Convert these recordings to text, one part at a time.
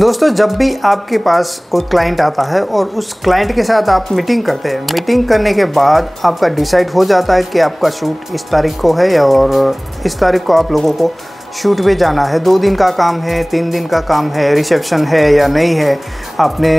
दोस्तों, जब भी आपके पास कोई क्लाइंट आता है और उस क्लाइंट के साथ आप मीटिंग करते हैं मीटिंग करने के बाद आपका डिसाइड हो जाता है कि आपका शूट इस तारीख को है और इस तारीख को आप लोगों को शूट पे जाना है। दो दिन का काम है, तीन दिन का काम है रिसेप्शन है या नहीं है, आपने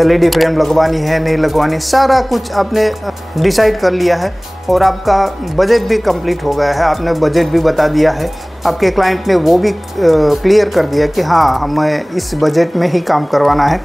एलईडी फ्रेम लगवानी है, नहीं लगवानी, सारा कुछ आपने डिसाइड कर लिया है और आपका बजट भी कंप्लीट हो गया है। आपने बजट भी बता दिया है आपके क्लाइंट ने वो भी क्लियर कर दिया कि हाँ हमें इस बजट में ही काम करवाना है।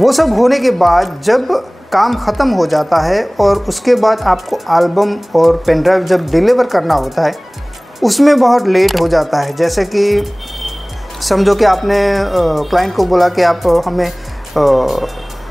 वो सब होने के बाद जब काम ख़त्म हो जाता है और उसके बाद आपको एल्बम और पेन ड्राइव जब डिलीवर करना होता है, उसमें बहुत लेट हो जाता है। जैसे कि समझो कि आपने क्लाइंट को बोला कि आप हमें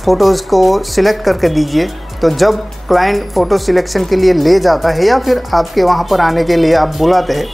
फ़ोटोज़ को सिलेक्ट करके दीजिए। तो जब क्लाइंट फ़ोटो सिलेक्शन के लिए ले जाता है या फिर आपके वहाँ पर आने के लिए आप बुलाते हैं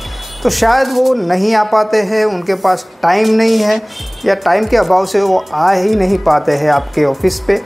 तो शायद वो नहीं आ पाते हैं, उनके पास टाइम नहीं है, या टाइम के अभाव से वो आ ही नहीं पाते हैं आपके ऑफ़िस पे।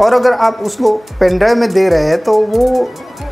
और अगर आप उसको पेन ड्राइव में दे रहे हैं तो वो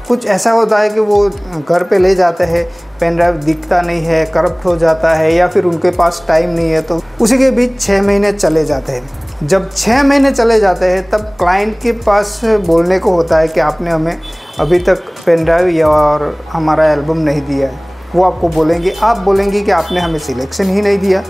कुछ ऐसा होता है कि वो घर पे ले जाते हैं पेन ड्राइव दिखता नहीं है करप्ट हो जाता है, या फिर उनके पास टाइम नहीं है तो उसी के बीच छः महीने चले जाते हैं। जब छः महीने चले जाते हैं, तब क्लाइंट के पास बोलने को होता है कि आपने हमें अभी तक पेन ड्राइव या और हमारा एल्बम नहीं दिया है। वो आपको बोलेंगे, आप बोलेंगे कि आपने हमें सिलेक्शन ही नहीं दिया।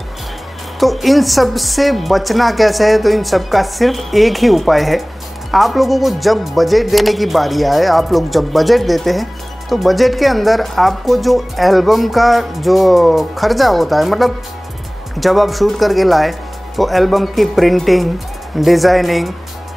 तो इन सबसे बचना कैसे है? तो इन सब का सिर्फ़ एक ही उपाय है। आप लोगों को जब बजट देने की बारी आए, आप लोग जब बजट देते हैं तो बजट के अंदर आपको जो एल्बम का जो खर्चा होता है मतलब जब आप शूट करके लाए तो एल्बम की प्रिंटिंग डिज़ाइनिंग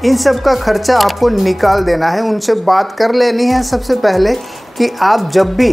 इन सब का खर्चा आपको निकाल देना है। उनसे बात कर लेनी है सबसे पहले कि आप जब भी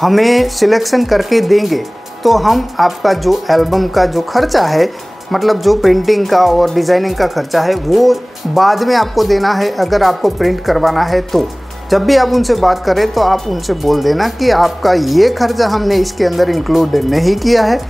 हमें सिलेक्शन करके देंगे तो हम आपका जो एल्बम का जो खर्चा है मतलब जो प्रिंटिंग का और डिज़ाइनिंग का खर्चा है, वो बाद में आपको देना है, अगर आपको प्रिंट करवाना है तो। जब भी आप उनसे बात करें तो आप उनसे बोल देना कि आपका ये खर्चा हमने इसके अंदर इंक्लूड नहीं किया है।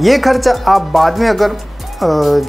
ये खर्चा आप बाद में अगर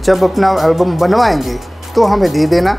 जब अपना एल्बम बनवाएँगे तो हमें दे देना।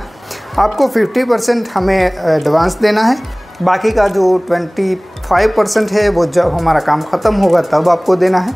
आपको 50 परसेंट हमें एडवांस देना है। बाकी का जो 25 परसेंट है, वो जब हमारा काम ख़त्म होगा, तब आपको देना है।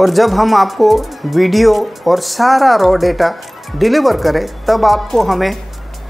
और जब हम आपको वीडियो और सारा रॉ डेटा डिलीवर करें, तब आपको हमें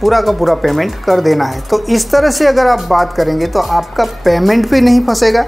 पूरा का पूरा पेमेंट कर देना है। तो इस तरह से अगर आप बात करेंगे तो आपका पेमेंट भी नहीं फंसेगा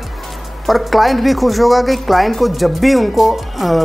और क्लाइंट भी खुश होगा कि क्लाइंट को जब भी उनको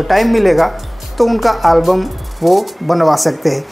टाइम मिलेगा तो उनका एल्बम वो बनवा सकते हैं।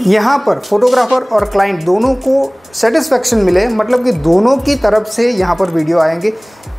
यहाँ पर फोटोग्राफर और क्लाइंट दोनों को सेटिस्फेक्शन मिले मतलब कि दोनों की तरफ़ से यहाँ पर वीडियो आएँगे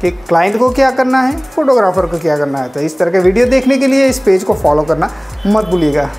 कि क्लाइंट को क्या करना है फोटोग्राफर को क्या करना है। तो इस तरह के वीडियो देखने के लिए इस पेज को फॉलो करना मत भूलिएगा।